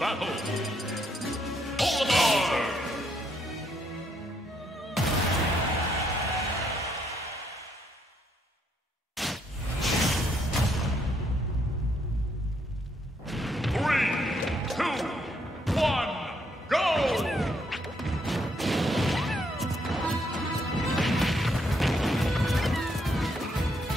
battle. Olimar! Three,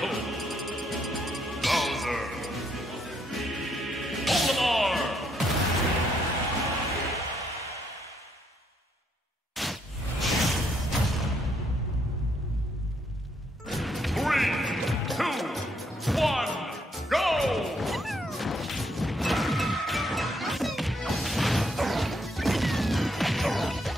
Battle!